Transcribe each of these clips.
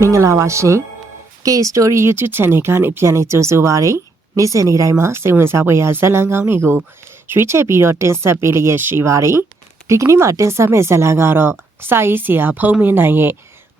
မင်္ဂလာပါရှင် K Story YouTube Channel ကနေပြန်လည်ကြိုဆိုပါရစေ။နေ့စဉ်နေ့တိုင်းမှာစိတ်ဝင်စားဖွယ်ရာဇာတ်လမ်းကောင်းတွေကိုရွေးချယ်ပြီးတော့တင်ဆက်ပေးလျက်ရှိပါတယ်။ဒီကနေ့မှာတင်ဆက်မယ့်ဇာတ်လမ်းကတော့စာရေးဆရာဖုံးမင်းနိုင်ရဲ့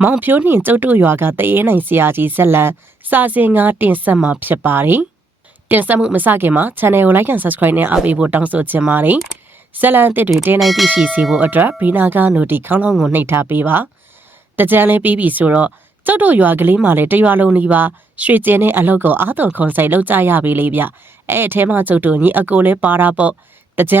မောင်ဖြိုးနှင့်ကျုပ်တို့ရွာကတရေနိုင်ဆရာကြီးဇာတ်လမ်းစာစင်ငါတင်ဆက်မှာဖြစ်ပါတယ်။တင်ဆက်မှုမစခင်မှာ Channel ကို Like and Subscribe နဲ့အားပေးဖို့တောင်းဆိုချင်ပါတယ်။ဇာတ်လမ်းအသစ်တွေတင်နိုင်သိရှိစေဖို့အတွက်ဘီနာကနိုတီခေါင်းလုံးကိုနှိပ်ထားပေးပါ။တကြံလေးပြီးပြီဆိုတော့ ကျုပ်တို့ရွာကလေးမှလည်းတရွာလုံးဒီပါရွှေကျင်းနဲ့အလောက်ကိုအာတော်ခွန်ဆိုင်လောက်ကြရပြီလေဗျအဲ့အထဲမှာကျုပ်တို့ညီအကိုလေးပါတာပေါ့တကြံ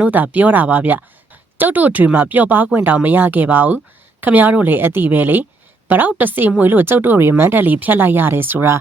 လို့သာပြောတာပါဗျကျုပ်တို့တွေမှာပျော့ပါခွင့်တောင်မရခဲ့ပါဘူးခမည်းတော်လည်းအတိပဲလေဘရောက်တစီမွေလို့ကျုပ်တို့တွေမန်းတက်လီဖြတ်လိုက်ရတယ်ဆိုတာ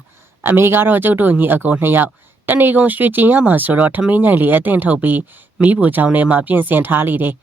အမေကတော့ကျုပ်တို့ညီအကိုနှစ်ယောက်တနေကုန်ရွှေကျင်ရမှာဆိုတော့ထမင်းညိုင်လေးအသင့်ထုတ်ပြီးမိဖို့ချောင်းထဲမှာပြင်ဆင်ထားလိတယ်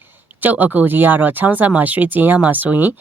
ကျုပ်အကိုကြီးကတော့ချောင်းဆက်မှာရွှေကျင်ရမှာဆိုရင်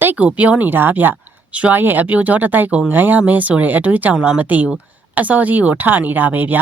တိတ်ကိုပြောနေတာဗျ ရွာရဲ့အပြိုကျော်တစ်တိုက်ကိုငန်းရမဲဆိုတဲ့အတွေးကြောင့်လားမသိဘူးအစောကြီးကိုထနေတာပဲဗျ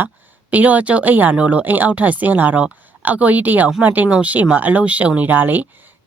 ပြီးတော့ကျုပ်အိယာနို့လို့အိမ်အောက်ထပ်ဆင်းလာတော့အကိုကြီးတယောက်မှန်တင်ကုန်ရှေ့မှာအလုရှုံနေတာလေ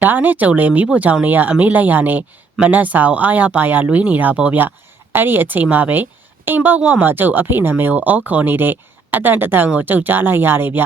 ဒါနဲ့ကျုပ်လည်းမိဖို့ကြောင့်နေရအမေလက်ရနဲ့မနက်စာကိုအားရပါရလွေးနေတာပေါ့ဗျအဲ့ဒီအချိန်မှာပဲအိမ်ပေါက်ဝမှာကျုပ်အဖေနာမည်ကိုအော်ခေါ်နေတဲ့အတန်တတန်ကိုကျုပ်ကြားလိုက်ရတယ်ဗျ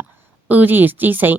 ဦးကြီးကြီးစိန်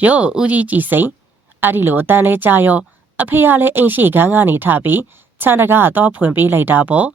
ပြောဦးကြီးကြီးစိန်အဲ့ဒီလိုအတန်လဲကြားရောအဖေကလည်းအိမ်ရှိခန်းကနေထပြီး ခြံတကားတော့ဖွင့်ပေးလိုက်တာပေါ့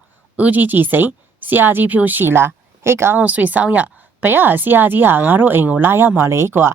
ဦးကြီးကြီးစိန်ဆရာကြီးဖြိုးရှိလားဟိတ်ကောင်ဆွေဆောင်ရဘယ်ကဆရာကြီးကငါတို့အိမ်ကိုလာရမှာလဲကွာ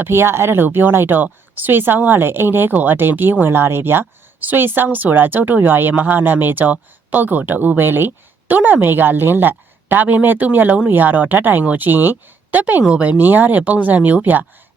အဖေကအဲ့ဒါလိုပြောလိုက်တော့ဆွေဆောင်ကလည်းအိမ်ထဲကိုအတင်ပြေးဝင်လာတယ်ဗျာဆွေဆောင်ဆိုတာကျုပ်တို့ရွာရဲ့မဟာနာမည်ကျော်ပုဂ္ဂိုလ်တူပဲလေသူ့နာမည်ကလင်းလက်ဒါပေမဲ့သူ့မျက်လုံးတွေကတော့ဓာတ်တိုင်ကိုကြည့်ရင်တက်ပင်ကိုပဲမြင်ရတဲ့ပုံစံမျိုးဗျ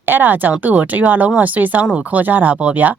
အဲ့ဒါကြောင့်သူ့ကိုတရွာလုံးကဆွေဆောင်လို့ခေါ်ကြတာပေါ့ဗျာ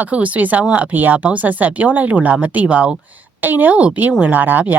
အခုဆွေဆောင်ကအဖေကဘောက်ဆက်ဆက်ပြောလိုက်လို့လားမသိပါဘူးအိမ်ထဲကိုပြေးဝင်လာတာဗျ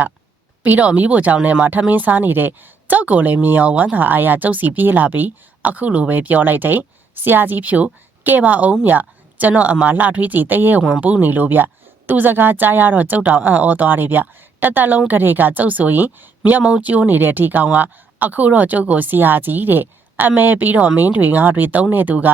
ပြီးတော့မိဖို့ကြောင့်ထဲမှာထမင်းစားနေတဲ့ကြောက်ကိုလည်းမြင်အောင်ဝမ်းသာအားရကျုပ်စီပြေးလာပြီးအခုလိုပဲပြောလိုက်တယ်ဆရာကြီးဖြိုကဲပါအောင်မြကျွန်တော်အမလှထွေးကြည့်တရေဝင်ပူးနေလို့ဗျသူစကားကြားရတော့ကျုပ်တောင်အံ့ဩသွားတယ်ဗျတသက်လုံးကလေးကကျုပ်ဆိုရင်မျက်မုံကျိုးနေတဲ့ဒီကောင်ကအခုတော့ကျုပ်ကိုဆရာကြီးတဲ့အမဲပြီးတော့မင်းတွေငါတွေတုံးနေသူက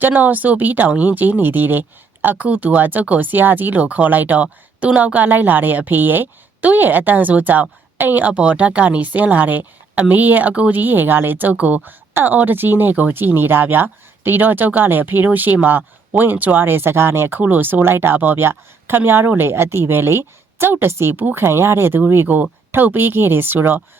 ကျွန်တော်ဆိုပြီးတောင်ရင်ကြီးနေသေးတယ် အခုသူကကျုပ်ကိုဆရာကြီးလို့ခေါ်လိုက်တော့သူ့နောက်ကလိုက်လာတဲ့အဖေရဲ့သူ့ရဲ့အတန်ဆိုကြောင့်အိမ်အပေါ်ဓာတ်ကနေဆင်းလာတဲ့အမေရဲ့အကိုကြီးရဲ့ကလည်းကျုပ်ကိုအံ့ဩတကြီးနဲ့ကိုကြည်နေတာဗျဒီတော့ကျုပ်ကလည်းဖေတို့ရှိမှဝင့်ကြွားတဲ့စကားနဲ့ခုလိုဆိုလိုက်တာပေါ့ဗျခမည်းတော်လည်းအတိပဲလေကျုပ်တစီပူးခံရတဲ့သူတွေကိုထုတ်ပေးခဲ့တယ်ဆိုတော့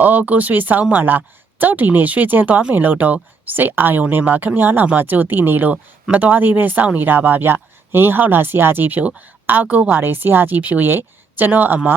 အော်ကိုဆွေဆောင်မလားကျုပ်ဒီနေ့ရွှေကျင်သွားမယ်လို့တော့စိတ်အာယုံနဲ့မှခမည်းလာမှကြိုတိနေလို့မသွားသေးပဲစောင့်နေတာပါဗျ ဟင်းဟောက်လာဆရာကြီးဖြိုအားကိုးပါတယ်ဆရာကြီးဖြိုရဲ့ကျွန်တော်အမ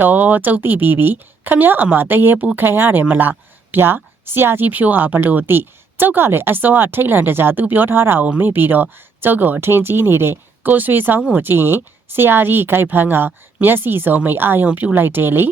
တော်ကျုပ်တိပြီးပြီခမည်းအမတရေပူခံရတယ်မလားဗျာဆရာကြီးဖြိုဟာဘလို့တိကျုပ်ကလည်းအစောကထိတ်လန့်တကြားသူပြောထားတာကိုမေ့ပြီးတော့ကျုပ်ကိုအထင်ကြီးနေတဲ့ကိုဆွေဆောင်ကိုကြည့်ရင်ဆရာကြီးခိုက်ဖန်းကမျက်စိစုံမိတ်အာယုံပြုတ်လိုက်တယ်လေ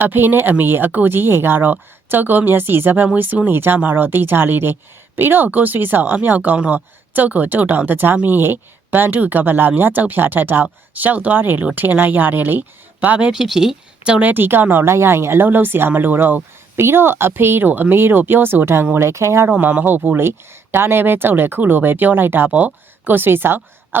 အဖေနဲ့အမေရဲ့အကိုကြီးရဲ့ကတော့ကျုပ်ကိုမျက်စိဇပန်မွေးစူးနေကြမှာတော့တေးကြလေးတယ်ပြီးတော့ကိုဆွေဆောင်အမြောက်ကောင်းတော့ကျုပ်ကိုကျုပ်တောင်တကြားမင်းရဲ့ ဘန်တုကပလာမြကြောက်ဖြာထက်တောင်ရှောက်သွားတယ်လို့ထင်လိုက်ရတယ်လေ။ဘာပဲဖြစ်ဖြစ်ကျုပ်လည်းဒီကောင်တော့လိုက်ရရင်အလုပ်လုပ်စရာမလိုတော့ပြီးတော့အဖေးတို့အမေးတို့ပြောဆိုတန်းကိုလည်းခံရတော့မှာမဟုတ်ဘူးလေ။ဒါနဲ့ပဲကျုပ်လည်းခုလိုပဲပြောလိုက်တာပေါ့။ကိုဆွေဆောင်အ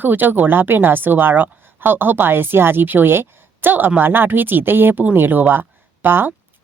ခုကျုပ်ကိုလာပြင်တာဆိုပါတော့ဟုတ်ဟုတ်ပါရဲ့ဆရာကြီးဖြိုးရဲ့ကျုပ်အမလှထွေးကြည့်တရေပူးနေလို့ပါ။ဘာ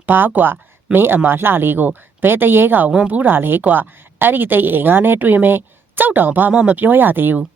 ဘာကွာမင်းအမလှလေးကိုဘဲတရေကဝင်ပူးတာလေကွာအဲ့ဒီတိတ်အိမ်ငါနဲ့တွေ့မဲကြောက်တောင်ဘာမှမပြောရသေးဘူး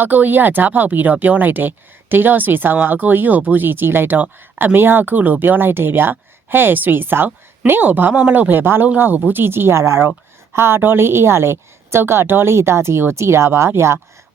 အကိုကြီးကကြားဖောက်ပြီးတော့ပြောလိုက်တယ်ဒီတော့ဆွေဆောင်ကအကိုကြီးကိုဘူးကြီးကြည့်လိုက်တော့အမေကအခုလိုပြောလိုက်တယ်ဗျာဟဲ့ဆွေဆောင်နင့်ကိုဘာမှမလုပ်ဖဲဘာလုံးကားကိုဘူးကြီးကြည့်ရတာတော့ဟာဒေါ်လေးအေးရလဲကျောက်ကဒေါ်လေးသားကြီးကိုကြည့်တာပါဗျာ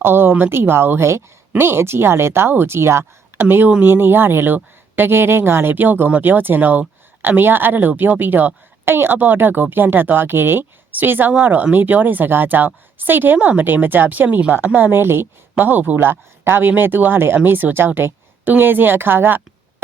အော်မသိပါဘူးဟဲ့နင့်အကြည့်ရလဲတားကိုကြည့်တာအမေကိုမြင်နေရတယ်လို့တကယ်တည်းငါလည်းပြောကုန်မပြောချင်တော့ဘူးအမေကအဲ့ဒါလို့ပြောပြီးတော့အိမ်အပေါ်ဓာတ်ကိုပြန်တက်သွားခဲ့တယ်။ဆွေဆောင်ကတော့အမေပြောတဲ့စကားကြောင့် စိတ်ထဲမှာမတင်မကြဖြစ်မိမှအမှန်ပဲလေမဟုတ်ဘူးလားဒါပေမဲ့ तू ကလည်းအမေဆိုကြောက်တယ်သူငယ်စဉ်အခါက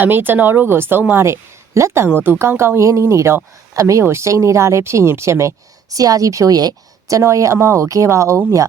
အမေကျွန်တော်တို့ကိုစုံမတဲ့လက်တံကို तू ကောင်းကောင်းရင်းနှီးနေတော့အမေကိုရှိန်နေတာလည်းဖြစ်ရင်ဖြစ်မယ်ဆရာကြီးဖြိုးရဲ့ကျွန်တော်ရဲ့အမကိုကဲပါအောင်မြ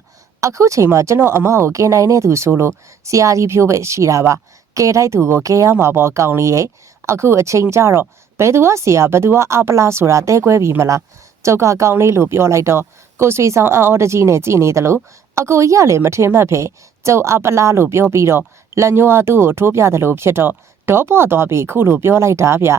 အခုချိန်မှာကျွန်တော်အမကိုကဲနိုင်တဲ့သူဆိုလို့ဆရာကြီးဖြိုးပဲရှိတာပါကဲတိုက်သူကိုကဲရမှာပေါ့ကောင်းလေးရဲ့အခုအချိန်ကြတော့ဘယ်သူကဆရာဘယ်သူကအပလာဆိုတာတဲကွဲပြီမလားကျောက်ကကောင်းလေးလို့ပြောလိုက်တော့ ကိုဆွေဆောင်အံ့ဩတကြီးနဲ့ကြည်နေတယ်လို့အကိုကြီးကလည်းမထင်မှတ်ဖဲကျုပ်အပလားလို့ပြောပြီးတော့လက်ညှိုးအားသူ့ကိုထိုးပြတယ်လို့ဖြစ်တော့ဒေါပွားသွားပြီးခုလိုပြောလိုက်တာဗျ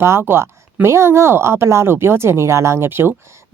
ဘာကွာမင်းကငါ့ကိုအပလားလို့ပြောချင်နေတာလားငဖြူ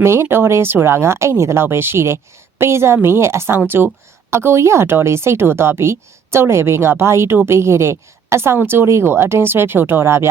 မင်းတော်တယ်ဆိုတာငါအိတ်နေတယ်လို့ပဲရှိတယ်ပေးစမ်းမင်းရဲ့အဆောင်ကျိုးအကိုကြီးကတော်လေးစိတ်တူသွားပြီးကျုပ်လေပင်ကဘာကြီးတိုးပေးခဲ့တဲ့အဆောင်ကျိုးလေးကိုအတင်းဆွဲဖြုတ်တော်တာဗျ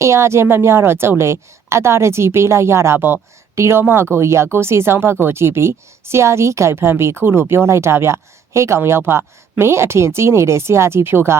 အင်အားချင်းမများတော့ကျုပ်လေအသားတကြီးပေးလိုက်ရတာပေါ့ ဒီတော့မှကိုကြီးကကိုစီဆောင်ဘက်ကိုကြည့်ပြီးဆရာကြီးကြိုက်ဖမ်းပြီးခုလိုပြောလိုက်တာဗျဟေးကောင်ရောက်ဖမင်းအထင်ကြီးနေတဲ့ဆရာကြီးဖြိုးက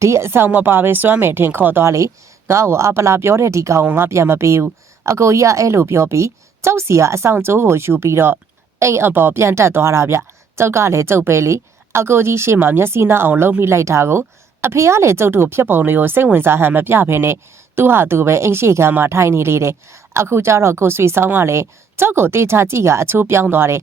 ဒီအဆောင်မပါပဲစွမ်းမယ်ထင်ခေါ်သွားလေငါ့ကိုအပလာပြောတဲ့ဒီကောင်ကိုငါပြန်မပေးဘူးအကိုကြီးကအဲ့လိုပြောပြီးကျုပ်စီကအဆောင်ကျိုးကိုယူပြီးတော့အိမ်အပေါ်ပြန်တက်သွားတာဗျကျုပ်ကလည်းကျုပ်ပဲလေအကိုကြီးရှေ့မှာမျက်စိနှောက်အောင်လှုပ်မိလိုက်တာကိုအဖေကလည်းကျုပ်တို့ဖြစ်ပုံလေးကိုစိတ်ဝင်စားဟန်မပြဖ ೇನೆ သူဟာသူပဲအိမ်ရှိခန်းမှာထိုင်နေလေတယ် အခုကျတော့ကိုဆွေဆောင်ကလည်းကျုပ်ကိုတေချာကြည့်ကအချိုးပြောင်းသွားတယ်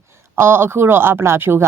အော်အခုတော့အပလာဖြိုးက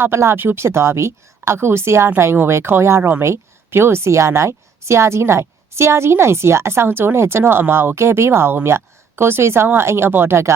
အပလာဖြိုးဖြစ်သွားပြီအခုဆရာနိုင်ကိုပဲခေါ်ရတော့မယ်ပြို့ဆရာနိုင်ဆရာကြီးနိုင်ဆရာကြီးနိုင်စီကအဆောင်ကျိုးနဲ့ကျွန်တော်အမကိုကယ်ပေးပါဦးမြကိုဆွေဆောင်ကအိမ်အပေါ်တက်က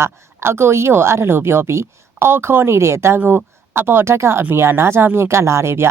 အကိုကြီးကိုအဲ့ဒါလိုပြောပြီးအော်ခေါ်နေတဲ့အတန်းကိုအပေါ်တက်ကအမေကနားချမြင့်ကတ်လာတယ်ဗျ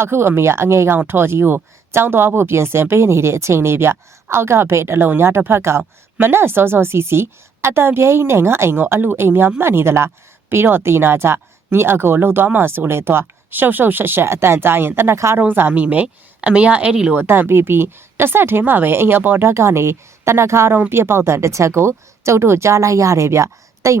အခုအမေကအငယ်ကောင်ထော်ကြီးကို ကြောင်းသွားဖို့ပြင်ဆင်ပေးနေတဲ့အချိန်လေးဗျအောက်ကဘဲတလုံးညတစ်ဖက်ကောင်မနက်စောစောစီစီအတန်ပြဲကြီးနဲ့ငါအိမ်ကိုအလူအိမ်များမှတ်နေသလားပြီးတော့တေနာကြညီအကိုလှုပ်သွားမှဆိုလေသွားရှုပ်ရှုပ်ရှက်ရှက်အတန်ကြားရင်တနခါတုံးစာမိမယ်အမေကအဲ့ဒီလိုအတန်ပေးပြီးတစ်ဆက်ထဲမှာပဲအိမ်အပေါ်ဓာတ်ကနေတနခါတုံးပြက်ပေါက်တဲ့တစ်ချက်ကိုကျုပ်တို့ကြားလိုက်ရတယ်ဗျတိတ်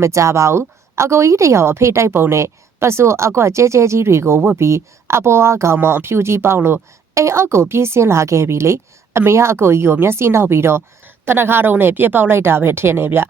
မကြပါဘူးအကိုကြီးတယောက်အဖေတိုက်ပုံနဲ့ပစိုးအကွက်ကျဲကျဲကြီးတွေကိုဝတ်ပြီးအပေါ်ကကောင်မောင်အဖြူကြီးပေါက်လို့ အိမ်အောက်ကိုပြေးဆင်းလာခဲ့ပြီလေအမေကအကိုကြီးကိုမျက်စိနောက်ပြီးတော့တနခါတုံးနဲ့ပြက်ပေါက်လိုက်တာပဲထင်နေဗျ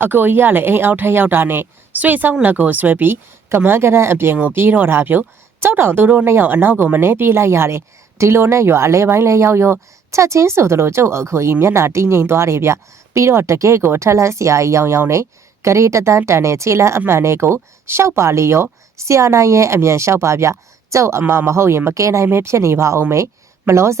အကိုကြီးကလည်းအိမ်အောက်ထက်ရောက်တာနဲ့ဆွေဆောင်လက်ကိုဆွဲပြီးကမန်းကရန်အပြင်ကိုပြေးတော့တာဖြို့ကြောက်တောင်သူတို့နှစ်ယောက်အနောက်ကိုမနှဲပြေးလိုက်ရတယ်ဒီလိုနဲ့ရွာအလဲပိုင်းလဲရောက်ရောချက်ချင်းဆိုသလိုကျုပ်အခုကြီးမျက်နှာတင်းငိမ်သွားတယ်ဗျပြီးတော့တကယ့်ကိုထက်လန်းဆရာကြီးရောင်ရောင်နဲ့ဂရေတသန်းတန်တဲ့ခြေလန်းအမှန်နဲ့ကိုရှောက်ပါလေရောဆရာနိုင်ရဲ့အမြန်ရှောက်ပါဗျကျုပ်အမမဟုတ်ရင်မကဲနိုင်မဲဖြစ်နေပါအောင်မေ မလောစ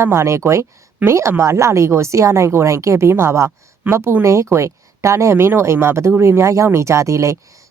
မ်းပါနဲ့ကွယ်မင်းအမလှလေးကိုဆရာနိုင်ကိုယ်တိုင်ကဲပေးမှာပါမပူနဲ့ကွယ်ဒါနဲ့မင်းတို့အိမ်မှာဘသူတွေများရောက်နေကြသေးလဲ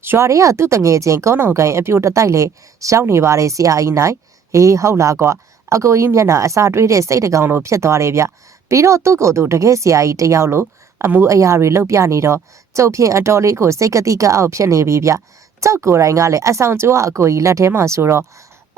ရွာတွေကသူ့တငယ်ချင်းကောင်းအောင်ကိုင်အပြိုတတိုက်လေရောက်နေပါတယ်ဆရာကြီးနိုင်ဟေးဟုတ်လားကွာအကိုကြီးမျက်နှာအစာတွေးတဲ့စိတ်တကောင်လိုဖြစ်သွားတယ်ဗျပြီးတော့သူ့ကိုယ်သူတကယ်ဆရာကြီးတယောက်လိုအမှုအရာတွေလှုပ်ပြနေတော့ကျုပ်ဖြင့်အတော်လေးကိုစိတ်ကတိကအောက်ဖြစ်နေပြီဗျကြောက်ကိုယ်တိုင်ကလည်းအဆောင်ကျိုးကအကိုကြီးလက်ထဲမှာဆိုတော့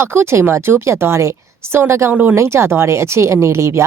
အခုချိန်မှာကျိုးပြတ်သွားတဲ့ စွန်တကောင်လိုနှိမ့်ကျသွားတဲ့အခြေအနေလေးဗျ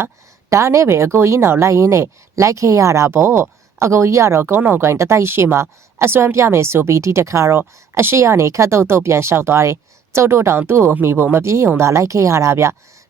ဒါနဲ့ပဲအကိုကြီးနောက်လိုက်ရင်းနဲ့လိုက်ခဲ့ရတာပေါ့အကိုကြီးကတော့ကုန်းတော်ကိုင်တတိုက်ရှိမှာအစွမ်းပြမယ်ဆိုပြီးဒီတခါတော့အရှိကနေခတ်တုတ်တုတ်ပြန်လျှောက်သွားတယ်ကျုပ်တို့တောင်သူ့ကိုမှီဖို့မပြေးုံသာလိုက်ခဲ့ရတာဗျ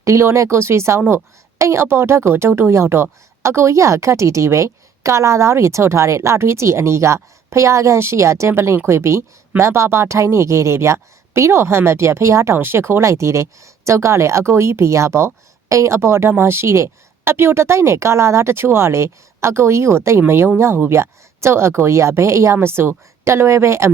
ဒီလိုနဲ့ကိုဆွေဆောင်တို့အိမ်အပေါ်ဓာတ်ကိုကျုပ်တို့ရောက်တော့အကိုကြီးကခတ်တီတီပဲကာလာသားတွေချုပ်ထားတဲ့လှထွေးကြီးအနီးကဖျားကန်ရှိရာတင်ပလင်ခွေပြီးမန်ပါပါထိုင်းနေခဲ့တယ်ဗျပြီးတော့ဟမ်မပြက်ဖျားတောင်ရှစ်ခိုးလိုက်သေးတယ် ကျုပ်ကလည်းအကိုကြီးဘေးရပေါ့အိမ်အပေါ်ဓာတ်မှာရှိတဲ့အပြိုတတိုက်နဲ့ကာလာသားတချို့ကလည်းအကိုကြီးကိုတိတ်မယုံညဘူးဗျကျုပ်အကိုကြီးကဘဲအရာမဆိုတလွဲပဲအ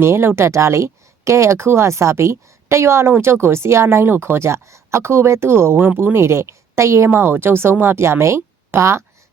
မြဲလောက်တတ်တာလေကဲအခုဟာစပြီးတရွာလုံးကျုပ်ကိုစီယာနိုင်လို့ခေါ်ကြအခုပဲသူ့ကိုဝင်ပူးနေတဲ့တရေမကိုကျုပ်ဆုံးမပြမယ်ဘာ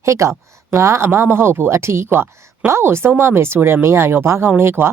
ဟစ်ကောင်ငါအမမဟုတ်ဘူးအထီးကွာငါ့ကိုဆုံးမမယ်ဆိုတဲ့မင်းရရောဘာကောင်လဲကွာ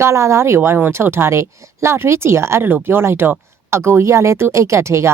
ကာလာသားတွေဝိုင်းဝန်းချုပ်ထားတဲ့လှထွေးကြီးကအဲ့ဒါလိုပြောလိုက်တော့ အကိုကြီးကလည်းသူ့အိတ်ကတ်ထဲက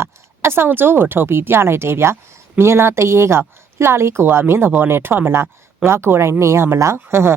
အဆောင်ကျိုးကိုထုတ်ပြီးပြလိုက်တယ်ဗျာမြင်လားတရေကောင်လှလေးကိုကမင်းသဘောနဲ့ထွက်မလားငါကိုယ်တိုင်နှင်ရမလားဟဟ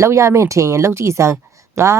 လောက်ရမင်းထင်ရင်လောက်ကြည့်စမ်းငါ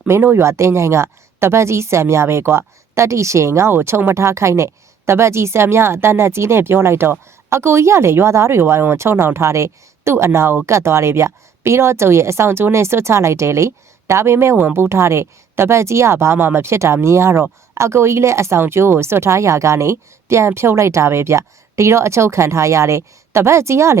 မင်းတို့ရွာတင်းချိုင်းကတပတ်ကြီးဆံမြပဲကွာတတိရှင်ငါ့ကိုခြုံမထားခိုင်းနဲ့တပတ်ကြီးဆံမြအတန်နဲ့ကြီးနဲ့ပြောလိုက်တော့အကိုကြီးကလည်းရွာသားတွေဝိုင်းဝန်းချုံနှောင်ထားတဲ့သူ့အနာကိုကတ်သွားတယ်ဗျပြီးတော့ကျုပ်ရဲ့အဆောင်ကျိုးနဲ့ဆွတ်ချလိုက်တယ်လေ ဒါပေမဲ့ဝင်ပူးထားတဲ့တပတ်ကြီးကဘာမှမဖြစ်တာမြင်ရတော့အကိုကြီးလည်းအဆောင်ကျိုးကိုဆွတ်ထားရာကနေပြန်ဖြုတ်လိုက်တာပဲဗျဒီတော့အချုပ်ခံထားရတဲ့တပတ်ကြီးကလ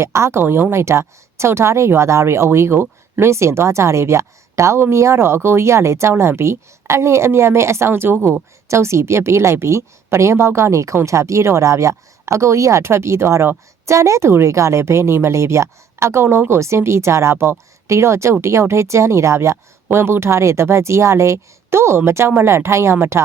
ည်းအားကုန်ယုံလိုက်တာချုပ်ထားတဲ့ရွာသားတွေအဝေးကိုလွင့်စင်သွားကြတယ်ဗျဒါကိုမြင်ရတော့အကိုကြီးကလည်းကြောက်လန့်ပြီးအလင်းအမြန်မဲ့အဆောင်ကျိုးကိုကြောက်စီပြစ်ပေးလိုက်ပြီးပရင်းပေါက်ကနေခုံချပြေးတော့တာဗျအကိုကြီးကထွက်ပြေးသွားတော့ကြံတဲ့သူတွေကလည်းဘယ်နေမလဲဗျအကုန်လုံးကိုဆင်းပြေးကြတာပေါ့ဒီတော့ကျုပ်တယောက်တည်းကျန်းနေတာဗျ ဝင်ပူထားတဲ့တပတ်ကြီးကလည်းသူ့ကိုမကြောက်မလန့်ထိုင်းရမထ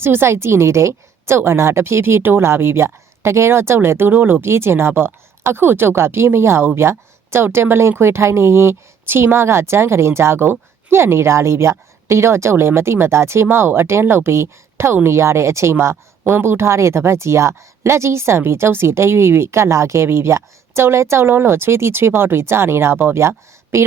စူးစိုက်ကြည့်နေတဲ့ကျုပ်အနာတဖြည်းဖြည်းတိုးလာပြီဗျတကယ်တော့ကျုပ်လည်းသူတို့လိုပြေးကျင်တာပေါ့အခုကျုပ်ကပြေးမရဘူးဗျကျုပ်တင်ပလင်ခွေထိုင်းနေရင်ချီမကကြမ်းကရင်ကြားကိုညှက်နေတာလေးဗျဒီတော့ကျုပ်လည်းမတိမတာချီမကိုအတင်းလှုပ်ပြီးထုတ်နေရတဲ့အချိန်မှာဝင်ပူထားတဲ့တပတ်ကြီးကလက်ကြီးဆန်ပြီးကျုပ်စီတဲရွေ့ရွေ့ကတ်လာခဲ့ပြီဗျကျုပ်လဲကြောက်လုံးလို့ချွေးသီးချွေးပေါက်တွေကျနေတာပေါ့ဗျာ ပြီး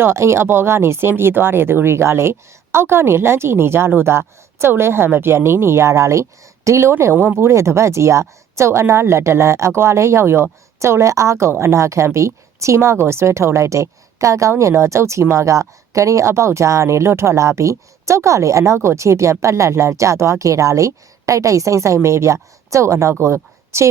တော့အိမ်အပေါ်ကနေဆင်းပြေးသွားတဲ့သူတွေကလည်းအောက်ကနေလှမ်းကြည့်နေကြလို့သာကျုပ်လဲဟန်မပြတ်နေနေရတာလေဒီလိုနဲ့ဝန်ပူးတဲ့တပတ်ကြီးဟာကျုပ်အနာလက်တလန်အကွာလဲရောက်ရောကျုပ်လဲအားကုန်အနာခံပြီးချီမကိုဆွဲထုတ်လိုက်တယ်ကံကောင်းညင်တော့ကျုပ်ချီမကဂရင်အပေါက်ကြားကနေလွတ်ထွက်လာပြီးကျုပ်ကလည်းအနောက်ကိုခြေပြန်ပတ်လက်လှန်ကျသွားခဲ့တာလေတိုက်တိုက်ဆိုင်ဆိုင်မဲဗျကျုပ်အနောက်ကိုခြေ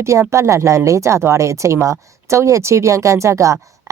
ပြန်ပတ်လက်လှန်လဲကျသွားတဲ့အချိန်မှာကျုပ်ရဲ့ခြေပြန်ကန်ချက်က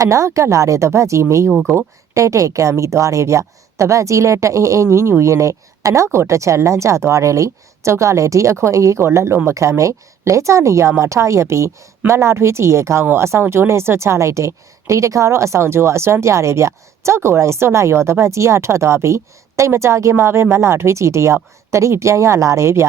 အနာကပ်လာတဲ့တပတ်ကြီးမေးယိုးကိုတဲ့တဲ့ကန်မိသွားတယ်ဗျတပတ်ကြီးလည်းတအင်းအင်းညင်းညူရင်းနဲ့အနောက်ကိုတစ်ချက်လမ်းကျသွားတယ်လေကျုပ်ကလည်းဒီအခွင့်အရေးကိုလက်လွတ်မခံမဲလဲကျနေရမှာထရက်ပြီးမလာထွေးကြီးရဲ့ခေါင်းကိုအဆောင်ကျိုးနဲ့ဆွတ်ချလိုက်တယ်ဒီတခါတော့အဆောင်ကျိုးကအစွမ်းပြတယ်ဗျကြောက်ကိုယ်တိုင်ဆွတ်လိုက်ရောတပတ်ကြီးကထွက်သွားပြီးတိတ်မကြခင်မှာပဲမလာထွေးကြီးတယောက်တတိပြန်ရလာတယ်ဗျ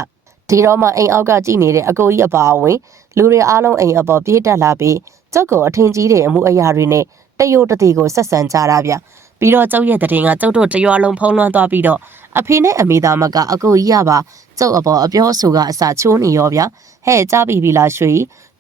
ဒီတော့မှအိမ်အောက်ကကြည့်နေတဲ့အကိုကြီးအပါအဝင်လူတွေအားလုံးအိမ်အပေါ်ပြေးတက်လာပြီး ကြောက်ကိုအထင်ကြီးတဲ့အမှုအရာတွေနဲ့တယိုတတိကိုဆက်ဆံကြတာဗျပြီးတော့ကျုပ်ရဲ့တရင်ကကျုပ်တို့တရွာလုံးဖုံးလွှမ်းသွားပြီးတော့အဖေနဲ့အမေသားမကအကိုကြီးရပါကျုပ်အပေါ်အပြောအဆိုကအစာချိုးနေရောဗျဟဲ့ကြားပြီပြီလားရွှေ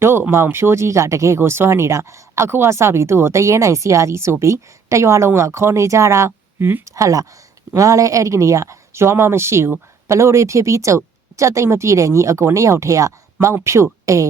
တို့မောင်ဖြိုးကြီးကတကယ်ကိုစွမ်းနေတာအခုကစပြီးသူ့ကိုတရေနိုင်ဆရာကြီးဆိုပြီးတရွာလုံးကခေါ်နေကြတာဟမ်ဟဟလာငါလည်းအဲ့ဒီနေ့ကရွာမမရှိဘူးဘလို့တွေဖြစ်ပြီးကျုပ်ကြက်သိမ့်မပြည့်တဲ့ညီအကိုနှစ်ယောက်ထဲကမောင်ဖြိုးအဲ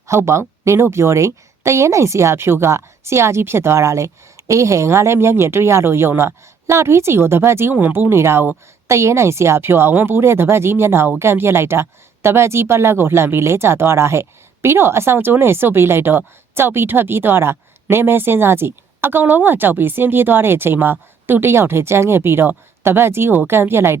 ဟုတ်ပါနင်တို့ပြောတယ် တရေနိုင်ဆရာဖြိုးကဆရာကြီးဖြစ်သွားတာလေအေးဟဲ့ငါလည်းမျက်မြင်တွေ့ရလို့ယုံတော့လှထွေးကြီးကိုတပတ်ကြီးဝင်ပူးနေတာကိုတရေနိုင်ဆရာဖြိုးကဝင်ပူးတဲ့တပတ်ကြီးမျက်နှာကိုကန့်ပြစ်လိုက်တာတပတ်ကြီးပတ်လက်ကိုလှမ်းပြီးလဲကျသွားတာဟဲ့ပြီးတော့အဆောင်ကျိုးနဲ့စွတ်ပေးလိုက်တော့ကြောက်ပြီးထွက်ပြေးသွားတာနေမဲစဉ်းစားကြည့်အကောင်လုံးကကြောက်ပြီးဆင်းပြေးသွားတဲ့အချိန်မှာသူတယောက်တည်းကြမ်းခဲ့ပြီးတော့တပတ်ကြီးကိုကန့်ပြစ်လိုက်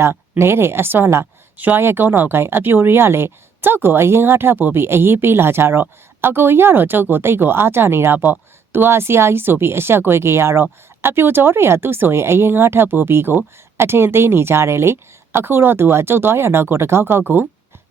တာနဲတယ်အစွမ်းလာရွာရဲ့ကုန်းတော်ကိုင်းအပြိုတွေကလည်းကြောက်ကိုအရင်ကထပ်ပို့ပြီးအေးပေးလာကြတော့ အကိုကြီးကတော့ကြောက်ကိုတိတ်ကိုအားကြနေတာပေါ့သူကဆရာကြီးဆိုပြီးအဆက်ကွဲခဲ့ရတော့အပြိုကျော်တွေကသူ့ဆိုရင်အရင်ကထပ်ပို့ပြီးကိုအထင်သေးနေကြတယ်လေအခုတော့သူကကျုပ်သွားရနောက်ကိုတကောက်ကောက်ကို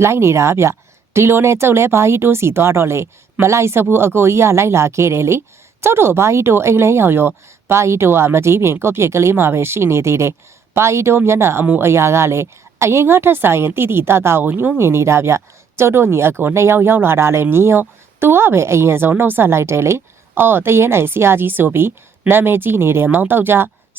လိုက်နေတာဗျဒီလိုနဲ့ကျုပ်လဲဘာကြီးတိုးစီသွားတော့လေမလိုက်စဘူးအကိုကြီးကလိုက်လာခဲ့တယ်လေကျုပ်တို့ဘာကြီးတိုးအိမ်လဲရောက်ရောဘာကြီးတိုးကမကြီးပြင်ကုတ်ပြစ်ကလေးမှာပဲရှိနေသေးတယ်ဘာကြီးတိုးမျက်နှာအမူအရာကလည်းအရင်ကထက်ဆိုင်ရင်တိတိတတကိုညှိုးငင်နေတာဗျကျုပ်တို့ညီအကိုနှစ်ယောက်ရောက်လာတာလဲမြင်ရော သူကပဲအရင်ဆုံးနှုတ်ဆက်လိုက်တယ်လေအော်တရေနိုင်ဆရာကြီးဆိုပြီးနာမည်ကြီးနေတဲ့မောင်တောက်ကြ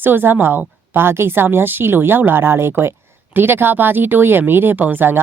စိုးစမ်းမအောင်ဘာကိစ္စများရှိလို့ရောက်လာတာလဲကွဒီတခါဘာကြီးတိုးရဲ့မေးတဲ့ပုံစံက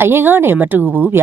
အရင်ကနေမတူဘူးဗျ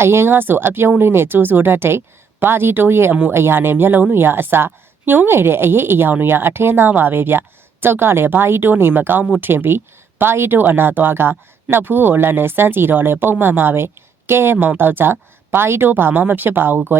အရင်ကဆိုအပြုံးလေးနဲ့ကြိုးစိုးတတ်တဲ့ဘာကြီးတိုးရဲ့အမှုအရာနဲ့မျက်လုံးတွေကအစားညှိုးငယ်တဲ့အရေးအယောင်တွေကအထင်းသားပါပဲဗျကျောက်ကလည်းဘာကြီးတိုးနေမကောင်းမှုထင်ပြီးဘာကြီးတိုးအနာသွားကနှက်ဖူးကိုလက်နဲ့စမ်းကြည့်တော့လေပုံမှန်ပါပဲကဲမောင်တောက်ကြ ဘာကြီးတိုးဘာမှမဖြစ်ပါဘူးကွ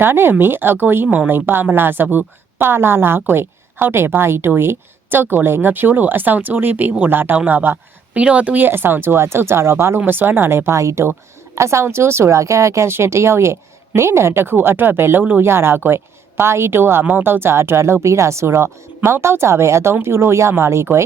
ဒါနဲ့မင်းအကိုကြီးမောင်နိုင်ပါမလားစဘူးပါလာလားကွဟုတ်တယ်ဘာကြီးတိုးရေကျုပ်ကိုလည်းငဖြိုးလို့အဆောင်ကျိုးလေးပေးဖို့လာတောင်းတာပါပြီးတော့သူ့ရဲ့အဆောင်ကျိုးကကျုပ်ကြတော့ဘာလို့မစွမ်းတာလဲဘာကြီးတိုးအဆောင်ကျိုးဆိုတာကဲကန်ရှင်တယောက်ရဲ့နေနံတစ်ခုအတွက်ပဲလုပ်လို့ရတာကွဘာကြီးတိုးကမောင်တောက်ကြအတွက်လုပ်ပေးတာဆိုတော့မောင်တောက်ကြပဲအသုံးပြုလို့ရမှာလေကွ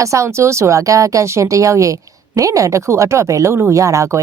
အဆောင်ကျိုးဆိုတာကဲကန်ရှင်တယောက်ရဲ့နေနံတစ်ခုအတွက်ပဲလုပ်လို့ရတာကွ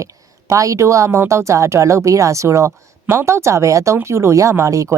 ဘာကြီးတိုးကမောင်တောက်ကြအတွက်လုပ်ပေးတာဆိုတော့မောင်တောက်ကြပဲအသုံးပြုလို့ရမှာလေကွ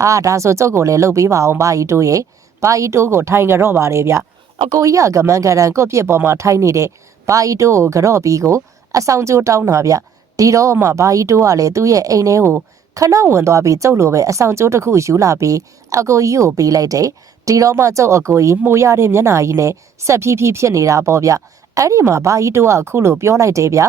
ဟာဒါဆိုကျုပ်ကိုလည်းလုပ်ပေးပါအောင်ဘာကြီးတိုးရဲ့ဘာကြီးတိုးကိုထိုင်ကြတော့ပါလေဗျအကိုကြီးကကမန်ကန်တန်ကုတ်ပြစ်ပေါ်မှာထိုင်နေတဲ့ဘာကြီးတိုးကိုကြော့ပြီးကိုအဆောင်ကျိုးတောင်းတာဗျဒီတော့မှဘာကြီးတိုးကလည်းသူ့ရဲ့အိမ်ထဲကိုခဏဝင်သွားပြီးကျုပ်လိုပဲအဆောင်ကျိုးတစ်ခုယူလာပြီးအကိုကြီးကိုပေးလိုက်တယ်ဒီတော့မှကျုပ်အကိုကြီးမှုရတဲ့မျက်နှာကြီးနဲ့ဆက်ဖြည်းဖြည်းဖြစ်နေတာပေါ့ဗျအဲ့ဒီမှာဘာကြီးတိုးကခုလိုပြောလိုက်တယ်ဗျ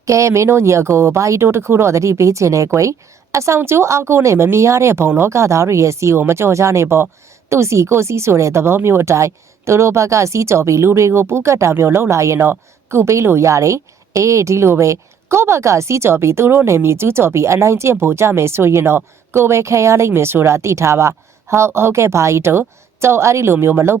ကဲမင်းတို့ညီအကိုဘာကြီးတိုးတစ်ခုတော့တတိပေးခြင်းနဲ့ကွယ်အဆောင်ကျိုးအောက်ကိုနဲ့မမြင်ရတဲ့ဘုံလောကသားတွေရဲ့စီကိုမကြော်ကြနဲ့ပေါ့သူ့စီကိုစီဆိုတဲ့သဘောမျိုးအတိုင်းသူတို့ဘက်ကစီးကြော်ပြီးလူတွေကိုပူးကတ်တာမျိုးလှုပ်လာရင်တော့ကုပေးလို့ရတယ်အေးဒီလိုပဲကိုယ့်ဘက်ကစီးကြော်ပြီးသူတို့နေမြေကျူးကြော်ပြီးအနိုင်ကျင့်ဖို့ကြမယ်ဆိုရင်တော့ကိုပဲခံရလိမ့်မယ်ဆိုတာသိထားပါဟုတ်ဟုတ်ကဲ့ဘာကြီးတို့ကျုပ်အဲ့ဒီလိုမျိုးမလုပ်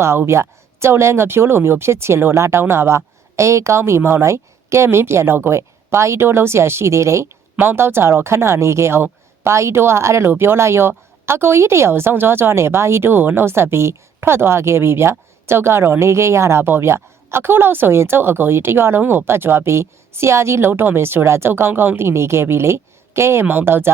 ပါဘူးဗျကျုပ်လည်းငဖြိုးလိုမျိုးဖြစ်ချင်လို့လာတောင်းတာပါအေးကောင်းပြီမောင်နိုင်ကဲမင်းပြန်တော့ကွ ဘာကြီးတို့လုံးเสียရှိသေးတယ်မောင်တော့ကြတော့ခဏနေခဲ့အောင်ဘာကြီးတို့ကအဲ့ဒါလိုပြောလိုက်ရောအကိုကြီးတယောက်စောင့်ကြောကြွားနဲ့ဘာကြီးတို့ကိုနှုတ်ဆက်ပြီးထွက်သွားခဲ့ပြီဗျကျုပ်ကတော့နေခဲ့ရတာပေါ့ဗျအခုလောက်ဆိုရင်ကျုပ်အကိုကြီးတရွာလုံးကိုပတ်ကြွားပြီးဆရာကြီးလုံးတော့မယ်ဆိုတာကျုပ်ကောင်းကောင်းသိနေခဲ့ပြီလေကဲရဲ့မောင်တော့ကြ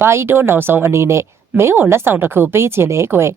ဘာကြီးတို့နောက်ဆုံးအနေနဲ့မင်းကိုလက်ဆောင်တစ်ခုပေးခြင်းလေကွယ်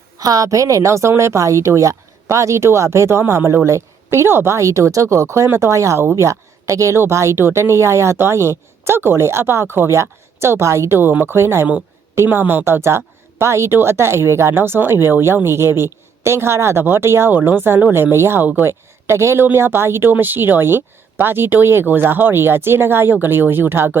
ဟာဘဲနဲ့နောက်ဆုံးလဲဘာကြီးတို့ရဘာကြီးတို့ကဘဲသွားမှာမလို့လဲပြီးတော့ဘာကြီးတို့ကျုပ်ကိုခွဲမသွားရဘူးဗျ တကယ်လို့ဘာကြီးတို့တနေရရသွားရင်ကျုပ်ကိုလေအပခေါ်ဗျကျုပ်ဘာကြီးတို့ကိုမခွဲနိုင်ဘူးဒီမှာမောင်တော့ကြဘပါအီတိုအသက်အရွယ်ကနောက်ဆုံးအရွယ်ကိုရောက်နေခဲ့ပြီသင်္ခါရသဘောတရားကိုလွန်ဆန်လို့လည်းမရဘူးကွတကယ်လို့များပါအီတိုမရှိတော့ရင်ပါဂျီတိုရဲ့ကိုစားဟော်ရီကကျေးနဂါရုပ်ကလေးကိုယူထားကွ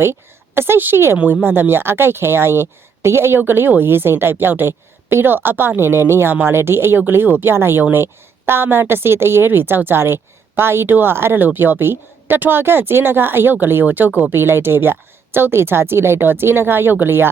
အစိတ်ရှိရဲ့မွေမှန်သမျှအကြိုက်ခံရရင်ဒီအယုတ်ကလေးကိုရေးစိမ်တိုက်ပြောက်တယ်ပြီးတော့အပနှင်တဲ့နေရာမှာလည်းဒီအယုတ်ကလေးကိုပြလိုက်ရုံနဲ့တာမန်တစီတရေတွေကြောက်ကြတယ်ပါအီတိုကအဲ့ဒါလိုပြောပြီး တထွာခန့်ကျေးနဂါအယုတ်ကလေးကိုကျုပ်ကိုပေးလိုက်တယ်ဗျကျုပ်တေချာကြည့်လိုက်တော့ကျေးနဂါရုပ်ကလေးက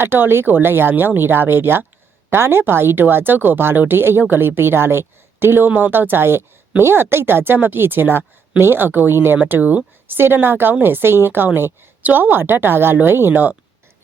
အတော်လေးကိုလက်ရမြောက်နေတာပဲဗျဒါနဲ့ပါအီတိုကကျုပ်ကိုဘာလို့ဒီအယုတ်ကလေးပေးတာလဲဒီလိုမောင်တော့ကြရဲ့မင်းကတိတ်တာကြက်မပြည့်ချင်တာမင်းအကိုကြီးနဲ့မတူဘူးစေတနာကောင်းတယ်စိတ်ရင်းကောင်းတယ်ကြွားဝါတတ်တာကလွဲရင်တော့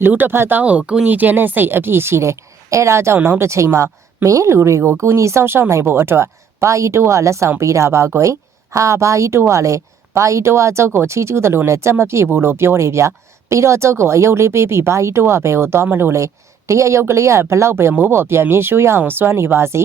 လူတစ်ဖက်သားကိုကူညီခြင်းနဲ့စိတ်အပြည့်ရှိတယ်အဲဒါကြောင့်နောက်တစ်ချိန်မှာမင်းလူတွေကိုကူညီဆောင်ရှောက်နိုင်ဖို့အတွက်ဘာကြီးတိုးကလက်ဆောင်ပေးတာပါကွယ်ဟာဘာကြီးတိုးကလည်း ဘာကြီးတိုးကကျုပ်ကိုချီးကျူးတယ်လို့နဲ့ကြက်မပြည့်ဘူးလို့ပြောတယ်ဗျပြီးတော့ကျုပ်ကိုအယုတ်လေးပေးပြီးဘာကြီးတိုးကဘယ်ကိုသွားမလို့လဲဒီအယုတ်ကလေးကဘလောက်ပဲမိုးပေါ်ပြန်မြင်ရှိုးရအောင်စွမ်းနေပါစီ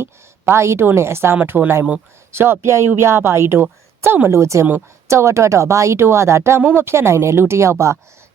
ဘာကြီးတိုးနဲ့အစားမထိုးနိုင်ဘူးရော့ပြန်ယူပြဘာကြီးတိုးကြောက်မလို့ခြင်းမူကြောက်အတွက်တော့ဘာကြီးတိုးကသာတန်မိုးမဖြတ်နိုင်တဲ့လူတစ်ယောက်ပါ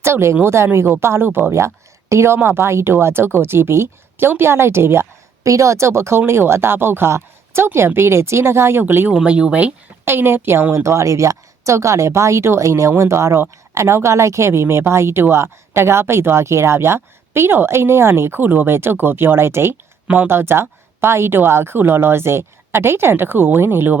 ကျုပ်လေငိုတန်တွေကိုပါလို့ပေါ့ဗျာဒီတော့မှဘာကြီးတိုးကကျုပ်ကိုကြည့်ပြီးပြုံးပြလိုက်တယ်ဗျပြီးတော့ကျုပ်ပခုံးလေးကိုအသာပုတ်ခါကျုပ်ပြန်ပေးတဲ့ကြီးနဂါရုပ်ကလေးကိုမယူဘဲအိမ်နဲ့ပြန်ဝင်သွားတယ်ဗျ ကျုပ်ကလည်းဘာကြီးတိုးအိမ်နဲ့ဝင်သွားတော့အနောက်ကလိုက်ခဲ့ပြီးမြဲဘာကြီးတိုးကတကားပိတ်သွားခဲ့တာဗျပြီးတော့အိမ်ထဲကနေခုလိုပဲကျုပ်ကိုပြောလိုက်တယ်မောင်တော့ကြဘာကြီးတိုးကအခုလောလောဆယ်အတိတ်တန်တစ်ခုဝင်းနေလို့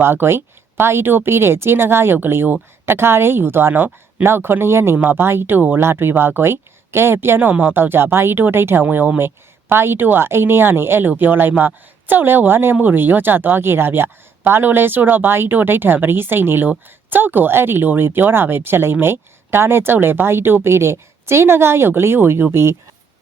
ပါကွယ်ဘာကြီးတိုးပေးတဲ့ကျင်းနဂါရုပ်ကလေးကိုတခါတည်းယူသွားတော့နောက်9ရက်နေမှဘာကြီးတိုးကိုလာတွေ့ပါကွယ်ကဲပြန်တော့မောင်တော့ကြဘာကြီးတိုးဒိတ်ထံဝင်အောင်မယ်ဘာကြီးတိုးကအိမ်ထဲကနေအဲ့လိုပြောလိုက်မှကျုပ်လဲဝမ်းနေမှုတွေရော့ကျသွားခဲ့တာဗျ ဘာလို့လဲဆိုတော့ဘာကြီးတိုးဒိတ်ထံပရိစိတ်နေလို့ကျုပ်ကိုအဲ့ဒီလိုတွေပြောတာပဲဖြစ်လိမ့်မယ်ဒါနဲ့ကျုပ်လဲဘာကြီးတိုးပေးတဲ့ကျင်းနဂါရုပ်ကလေးကိုယူပြီး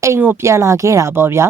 အိမ်ကိုပြန်လာခဲ့တာပေါ့ဗျာ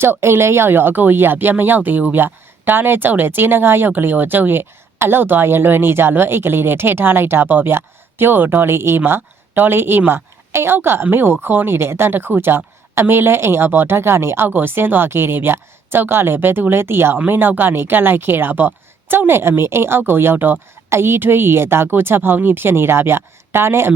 ကျုပ်အိမ်လဲရောက်ရောအကိုကြီးကပြန်မရောက်သေးဘူးဗျဒါနဲ့ကျုပ်လဲကျင်းနဂါရုပ်ကလေးကိုကျုပ်ရဲ့အလောက်သွားရင်လွယ်နေကြလွယ်အိတ်ကလေးတွေထည့်ထားလိုက်တာပေါ့ဗျပြို့ဒေါ်လေးအေးမှာဒေါ်လေးအေးမှာအိမ်အောက်ကအမေကိုခေါ်နေတဲ့အတန်တစ်ခုကြောင့်အမေလဲအိမ်အပေါ်ဓာတ်ကနေအောက်ကိုဆင်းသွားခဲ့တယ်ဗျကျောက်ကလည်းဘယ်သူလဲသိအောင်အမေနောက်ကနေကတ်လိုက်ခဲ့တာပေါ့ ကျောက်နဲ့အမေအိမ်အောက်ကိုရောက်တော့အကြီးထွေးကြီးရဲ့သားကိုချက်ဖောင်းကြီးဖြစ်နေတာဗျဒါနဲ့အ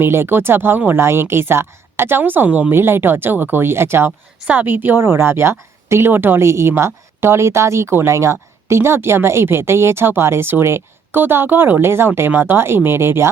မေလည်းကိုချက်ဖောင်းကိုလာရင်ကိစ္စအကြောင်းဆောင်ကိုမေးလိုက်တော့ကျုပ်အကိုကြီးအကြောင်းစပြီးပြောတော့တာဗျဒီလိုဒေါ်လေးအေးမှာဒေါ်လေးသားကြီးကိုနိုင်ကဒီညပြန်မအိပ်ဖဲတရေချောက်ပါတယ်ဆိုတဲ့ကိုတာကတော့လဲဆောင်တဲမှာသွားအိမ်မဲတယ်ဗျ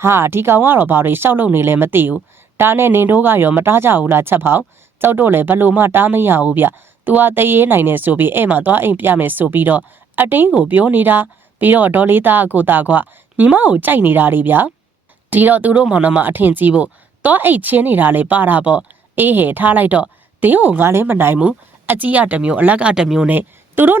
ဟာဒီကောင်ကတော့ဘာတွေရှောက်လုံနေလဲမသိဘူးဒါနဲ့နင်တို့ကရောမတားကြဘူးလားချက်ဖောင်းကျောက်တို့လည်းဘလို့မှတားမရဘူးဗျ။ तू ကတရေနိုင်နေဆိုပြီးအဲ့မှာသွားအိမ်ပြမယ်ဆိုပြီးတော့ အတင်းကိုပြောနေတာပြီးတော့ဒေါ်လေးသားအကိုသားကညီမကိုကြိုက်နေတာလေဗျာ။ဒီတော့သူတို့မောင်နှမအထင်ကြီးဖို့သွားအိတ်ချင်းနေတာလေပါတာပေါ့။အေးဟဲထားလိုက်တော့ဒင်းကိုငါလည်းမနိုင်ဘူး။အကြီးကတစ်မျိုးအလက်ကတစ်မျိုးနဲ့သူတို့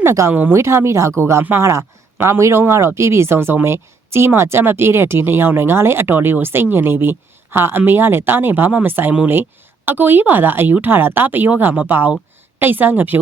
နှကောင်ကိုမွေးထားမိတာကိုကမှားတာ။ငါမွေးတော့ကတော့ပြည့်ပြည့်စုံစုံပဲ။ကြီးမှကြက်မပြေးတဲ့ဒီနှစ်ယောက်နဲ့ငါလည်းအတော်လေးကိုစိတ်ညစ်နေပြီ။ဟာအမေကလည်းတားနေဘာမှမဆိုင်ဘူးလေ။အကိုကြီးဘာသာအယူထားတာတာပယောကမပါဘူးတိတ်ဆန်းငဖြူ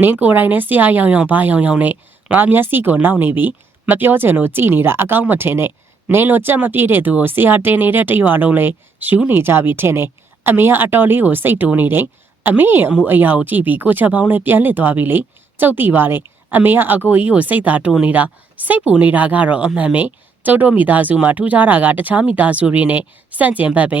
နင်းကိုယ်တိုင်နဲ့ဆရာရောင်ရောင်ဘာရောင်ရောင်နဲ့ ငါမျက်စိကိုနောက်နေပြီမပြောချင်လို့ကြည်နေတာအကောင်းမထင်နဲ့နင်းလိုကြက်မပြည့်တဲ့သူကိုဆရာတင်နေတဲ့တရွာလုံးလဲယူနေကြပြီထင်တယ်အမေကအတော်လေးကိုစိတ်တိုးနေတယ်အမေရဲ့အမှုအရာကိုကြည့်ပြီးကိုချက်ပေါင်းလဲပြန်လစ်သွားပြီလေကျုပ်သိပါလေအမေကအကိုကြီးကိုစိတ်သာတိုးနေတာစိတ်ပူနေတာကတော့အမှန်ပဲကျုပ်တို့မိသားစုမှာထူးခြားတာကတခြားမိသားစုတွေနဲ့စန့်ကျင်ဘက်ပဲ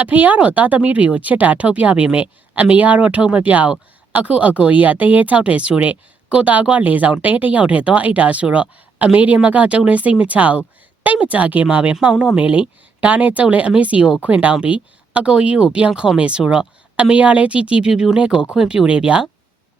အဖေကတော့သားသမီးတွေကိုချစ်တာထုတ်ပြပေမဲ့အမေကတော့ထုံးမပြအောင်အခုအကိုကြီးကတရေချောက်တယ်ဆိုတဲ့ ကိုသားကလေဆောင်တဲတယောက်တည်းသွားအိတ်တာဆိုတော့အမေဒီမကကျုပ်လည်းစိတ်မချဘူးတိတ်မကြခင်မှာပဲမှောင်တော့မယ်လေဒါနဲ့ကျုပ်လည်းအမေစီကိုခွင့်တောင်းပြီးအကိုကြီးကိုပြန်ခေါ်မယ်ဆိုတော့အမေကလည်းကြီးကြီးပြူပြူနဲ့ကိုခွင့်ပြုတယ်ဗျာ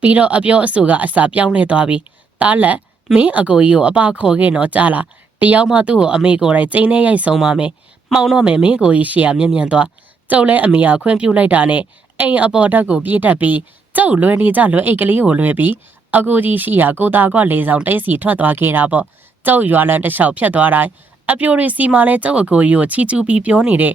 ပြီးတော့အပြောအဆိုကအစာပြောင်းလဲသွားပြီးတားလက်မင်းအကိုကြီးကိုအပခေါ်ခဲ့တော့ကြားလာတယောက်မှသူ့ကိုအမေကိုယ်တိုင်ကျိန်းနဲ့ရိုက်ဆုံးပါမယ်မှောင်တော့မယ်မင်းကိုကြီးရှေ့ရမြင်မြန်သွားကျုပ်လဲအမေကခွင့်ပြုလိုက်တာနဲ့အိမ်အပေါ်ဓာတ်ကိုပြေးတက်ပြီးကျုပ်လွယ်နေကြလွယ်အိတ်ကလေးကိုလွယ်ပြီး အကူကြီးရှိရာကိုသားကလေဆောင်တဲစီထွက်သွားခဲ့တာပေါ့ကျုပ်ရွာလန်တစ်လျှောက်ဖြတ်သွားတိုင်းအပြိုရီစီမှာလဲကျုပ်အကိုကြီးကိုချီကျူးပြီးပြောနေတဲ့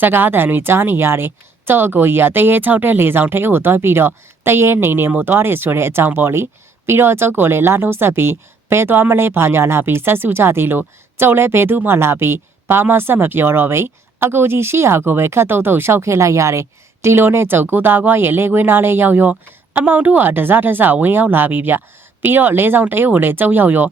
စကားသံတွေကြားနေရတယ်ကျုပ်အကိုကြီးကတရေချောက်တဲ့လေဆောင်ထဲကိုသွားပြီးတော့တရေနေနေမှုသွားတယ်ဆိုတဲ့အကြောင်းပေါ့လေပြီးတော့ကျုပ်ကိုလည်းလာနှုတ်ဆက်ပြီးဘဲသွားမလဲဘာညာလာပြီးဆက်စုကြသေးလို့ကျုပ်လည်းဘဲသူမှလာပြီးဘာမှဆက်မပြောတော့ပဲအကိုကြီးရှိရာကိုပဲခတ်တုတ်တုတ်ရှောက်ခဲ့လိုက်ရတယ်ဒီလိုနဲ့ကျုပ်ကိုသားကွာရဲ့လေခွေးနားလဲရောက်ရော အမောင်တို့ကတစတစဝင်ရောက်လာပြီဗျပြီးတော့လဲဆောင်တရုပ်ကိုလည်းကျုပ်ရောက်ရော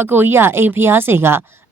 အကိုကြီးကအိမ်ဖျားစင်က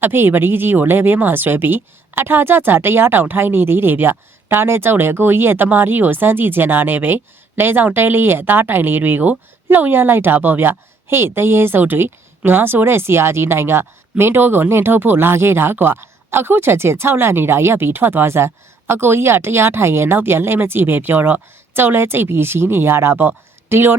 အဖေပတိကြီးကိုလဲဘေးမှာဆွဲပြီးအထာကြကြတရားတောင်ထိုင်းနေသေးတယ်ဗျဒါနဲ့ကျုပ်လည်းအကိုကြီးရဲ့တမာတိကိုစမ်းကြည့်ချင်တာနဲ့ပဲလဲဆောင်တဲလေးရဲ့အသားတိုင်လေးတွေကိုလှုပ်ရမ်းလိုက်တာပေါ့ဗျဟေ့တရေစုပ်တွေငါဆိုတဲ့ဆရာကြီးနိုင်ကမင်းတို့ကိုနှင်ထုတ်ဖို့လာခဲ့တာကွာအခုချက်ချင်း၆လက်နေတာရပ်ပြီးထွက်သွားစမ်းအကိုကြီးကတရားထိုင်ရင်နောက်ပြန်လှည့်မကြည့်ပဲပြောတော့ကျုပ်လဲကြိတ်ပြီးရီးနေရတာပေါ့ ဒီလို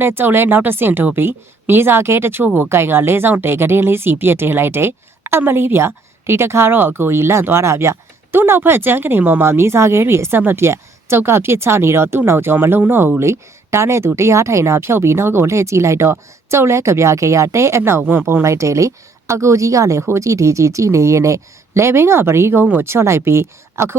နဲ့ကျုပ်လဲနောက်တစ်ဆင့်ထိုးပြီးမြေစာခဲတချို့ကိုကင်ကလဲဆောင်တဲကတင်းလေးစီပြစ်တင်လိုက်တယ်အမလီဗျဒီတခါတော့အကိုကြီးလန့်သွားတာဗျသူ့နောက်ဖက်ကျန်းကနေပေါ်မှာမြေစာခဲတွေအဆက်မပြတ်ကျုပ်ကပြစ်ချနေတော့သူ့နောက်ကျော်မလုံတော့ဘူးလေဒါနဲ့သူတရားထိုင်တာဖြုတ်ပြီးနောက်ကိုလှည့်ကြည့်လိုက်တော့ကျုပ်လဲကြပြခဲရတဲအနောက်ဝင်ပုံလိုက်တယ်လေအကိုကြီးကလည်းဟိုကြည့်ဒီကြည့်ကြည့်နေရင်နဲ့လေဘင်းကပရီးကုန်းကိုချွတ်လိုက်ပြီးအခု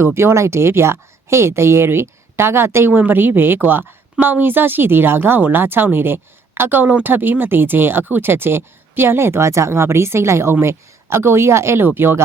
လိုပြောလိုက်တယ်ဗျဟေ့တရေတွေဒါကတိမ်ဝင်ပရီးပဲကွာ မှောင်မီစရှိသေးတာငါ့ကိုလာချောက်နေတယ်အကောင်လုံးထပ်ပြီးမသေးခြင်းအခုချက်ချင်းပြန်လှည့်သွားကြငါပရီးစိတ်လိုက်အောင်မယ်အကိုကြီးကအဲ့လိုပြောက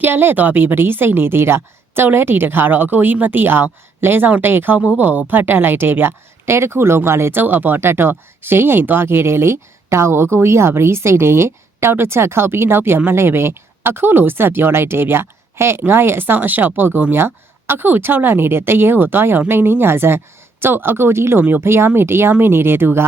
ပြန်လှည့်သွားပြီးပရီးစိတ်နေသေးတာကျုပ်လဲဒီတခါတော့အကိုကြီးမသိအောင်လဲဆောင်တဲခေါမိုးပေါ်ကိုဖတ်တက်လိုက်တယ်ဗျတဲတစ်ခုလုံးကလည်းကျုပ်အပေါ်တက်တော့ရင်းရင်သွားခဲ့တယ်လေဒါကိုအကိုကြီးကပရီးစိတ်နေရင်တောက်တစ်ချက်ခောက်ပြီးနောက်ပြန်မလှည့်ပဲအခုလိုဆက်ပြောလိုက်တယ်ဗျဟဲ့ငါရဲ့အဆောင်အလျှောက်ပုံကုံများအခု၆လနေတဲ့တရေကိုသွားရောက်နှိမ်နှင်းညာစမ်း ကျုပ်အကိုကြီးလိုမျိုးဖျားမေ့တရားမေ့နေတဲ့သူက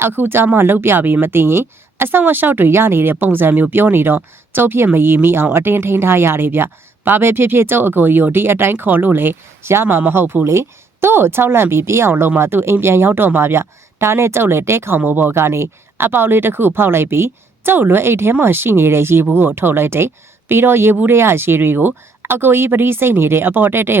အခုကြမှလောက်ပြပြီးမသိရင်အဆောင်အလျှောက်တွေရနေတဲ့ပုံစံမျိုးပြောနေတော့ကျုပ်ဖြစ်မရည်မိအောင်အတင်းထိန်ထားရတယ်ဗျဘာပဲဖြစ်ဖြစ်ကျုပ်အကိုကြီးကိုဒီအတိုင်းခေါ်လို့လေရမှာမဟုတ်ဘူးလေသူ့ကို၆လန့်ပြီးပြေးအောင်လုံးမှသူအိမ်ပြန်ရောက်တော့မှာဗျဒါနဲ့ကျုပ်လည်းတဲခေါင်မိုးပေါ်ကနေအပေါက်လေးတစ်ခုဖောက်လိုက်ပြီးကျုပ်လွယ်အိတ်ထဲမှာရှိနေတဲ့ရေဘူးကိုထုတ်လိုက်တယ်ပြီးတော့ရေဘူးတွေကရေတွေကိုအကိုကြီးပရိစိတ်နေတဲ့အပေါ်တက်တဲ့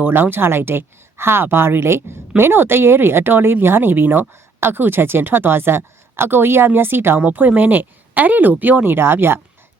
ကိုလောင်းချလိုက်တယ် ဟာဘာရီလေမင်းတို့တရေတွေအတော်လေးများနေပြီနော်အခုချက်ချင်းထွက်သွားစမ်းအကိုကြီးကမျက်စိတောင်မဖွင့်မဲနဲ့အဲ့ဒီလိုပြောနေတာဗျ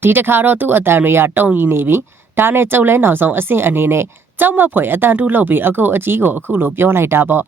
ဒီတခါတော့သူ့အတန်တွေကတုံကြီးနေပြီဒါနဲ့ကျုပ်လဲနောက်ဆုံးအဆင့်အနေနဲ့ကြောက်မက်ဖွယ်အတန်တုလုပ်ပြီးအကိုအကြီးကိုအခုလိုပြောလိုက်တာပေါ့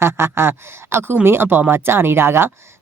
ဟာဟာဟာအခုမင်းအပေါ်မှာကြာနေတာက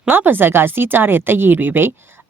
ငါပါဇက်ကစီးကြတဲ့တရေတွေပဲ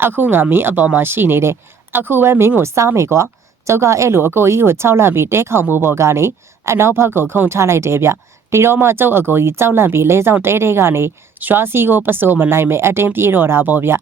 အခုငါမင်းအပေါ်မှာရှိနေတယ်အခုပဲမင်းကိုစားမယ်ကွာကျုပ်ကအဲ့လိုအကိုကြီးကိုခြောက်လန့်ပြီးတဲခေါင်မှုပေါ်ကနေ အနောက်ဘက်ကိုခုန်ချလိုက်တယ်ဗျဒီတော့မှကျုပ်အကိုကြီးကြောက်လန့်ပြီးလဲဆောင်တဲတဲကနေရွာစီကိုပစိုးမနိုင်မဲ့အတင်းပြေးတော့တာပေါ့ဗျ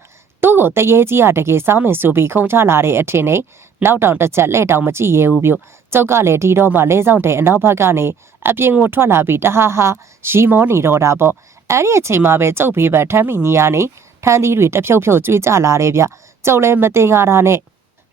သူ့ကိုတရေကြီးကတကယ်စားမယ်ဆိုပြီးခုန်ချလာတဲ့အထင်နဲ့နောက်တောင်တစ်ချက်လှဲ့တောင်မကြည့်ရဘူးဗျကျုပ်ကလည်းဒီတော့မှလဲဆောင်တဲ့အနောက်ဘက်ကနေအပြင်ကိုထွက်လာပြီးတဟာဟာရီမောနေတော့တာပေါ့အဲ့ဒီအချိန်မှာပဲကျုပ်ဘေးဘက်ထမ်းမိညီရနေထန်းသီးတွေတဖြုတ်ဖြုတ်ကျွေးကြလာတယ်ဗျကျုပ်လည်းမတင်ကားတာနဲ့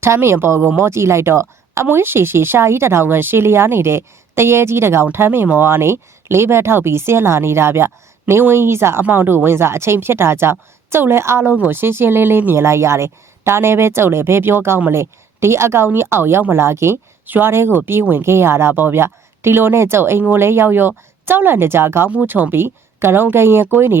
ထမ်းမင်အပေါ်ကိုမော့ကြည့်လိုက်တော့အမွှေးရှည်ရှည်ရှာကြီးတထောင်ကရှည်လျားနေတဲ့ တရေကြီးတကောင်ထမ်းမင်မော်ကနေလေးဘက်ထောက်ပြီးဆင်းလာနေတာဗျနေဝင်းကြီးစာအမောင်တို့ဝင်စာအချိန်ဖြစ်တာကြောင့်ကျုပ်လည်းအားလုံးကိုရှင်းရှင်းလင်းလင်းမြင်လိုက်ရတယ်ဒါနဲ့ပဲကျုပ်လည်းဘယ်ပြောကောင်းမလဲဒီအကောင်ကြီးအောက်ရောက်မလာခင်ရွာထဲကိုပြေးဝင်ခဲ့ရတာပေါ့ဗျဒီလိုနဲ့ကျုပ်အိမ်ကိုလည်းရောက်ရောကြောက်လန့်နေကြခေါင်းမှုခြုံပြီးကရုံကရင်ကိုင်းနေ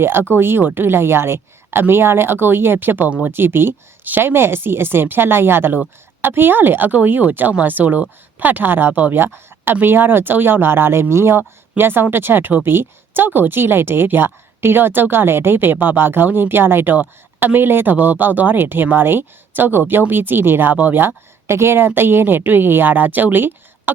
တဲ့အကိုကြီးကိုတွေးလိုက်ရတယ်အမေကလည်းအကိုကြီးရဲ့ဖြစ်ပုံကိုကြည့်ပြီးရိုက်မဲ့အစီအစဉ်ဖြတ်လိုက်ရတယ်လို့ အဖေကလည်းအကိုကြီးကိုကြောက်မှဆိုလို့ဖတ်ထားတာပေါ့ဗျာအမေကတော့ကြောက်ရောက်လာတာလည်းမြင်ရောမျက်စောင်းတစ်ချက်ထိုးပြီးကြောက်ကိုကြည့်လိုက်တယ်ဗျဒီတော့ကြောက်ကလည်းအတိတ်ပဲပပခေါင်းချင်းပြလိုက်တော့အမေလည်းသဘောပေါက်သွားတယ်ထင်ပါလေကြောက်ကိုပြုံးပြီးကြည့်နေတာပေါ့ဗျာတကယ်တမ်းတရေနဲ့တွေ့ကြရတာကြောက်လေအ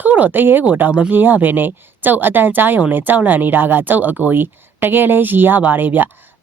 ခုတော့တရေကိုတောင်မမြင်ရဘဲနဲ့ကြောက်အတန်ကြားယုံနဲ့ကြောက်လန့်နေတာကကြောက်အကိုကြီးတကယ်လဲရည်ရပါတယ်ဗျ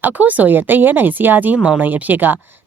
အခုဆိုရင်တရေနိုင်ဆရာကြီးမောင်နိုင်အဖြစ်က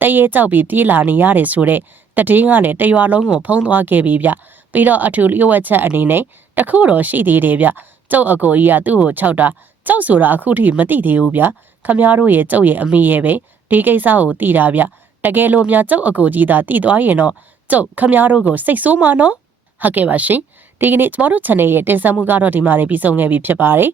တရေကြောက်ပြီးပြေးလာနေရတယ်ဆိုတဲ့တည်င်းကလည်းတရွာလုံးကိုဖုံးသွားခဲ့ပြီဗျပြီးတော့အထူလျှို့ဝှက်ချက်အနေနဲ့တခုတော့ရှိသေးတယ်ဗျကျုပ်အကိုကြီးကသူ့ကိုခြောက်တာကြောက်ဆိုတာအခုထိမသိသေးဘူးဗျခမားတို့ရဲ့ကျုပ်ရဲ့အမေရဲ့ပဲဒီကိစ္စကိုသိတာဗျတကယ်လို့များကျုပ်အကိုကြီးသာသိသွားရင်တော့ကျုပ်ခမားတို့ကိုစိတ်ဆိုးမှာနော်ဟုတ်ကဲ့ပါရှင် ဒီကနေ့ကျမတို့ channel ရဲ့တင်ဆက်မှုကတော့ဒီမှာနေပြီးဆုံးခဲ့ပြီဖြစ်ပါတယ်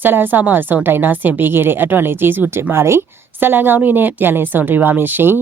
ဇလန်ဆောင်မဆုံးတိုင်နာဆင်ပေးခဲ့တဲ့အတွက်လည်းကျေးဇူးတင်ပါတယ်ဇလန်ကောင်းတွေနဲ့ပြန်လည်ဆုံတွေ့ပါမယ်ရှင်